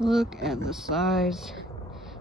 Look at the size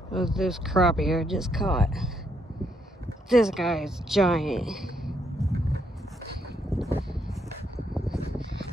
of this crappie I just caught. This guy is giant.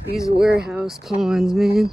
These warehouse ponds, man.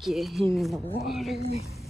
Get him in the water.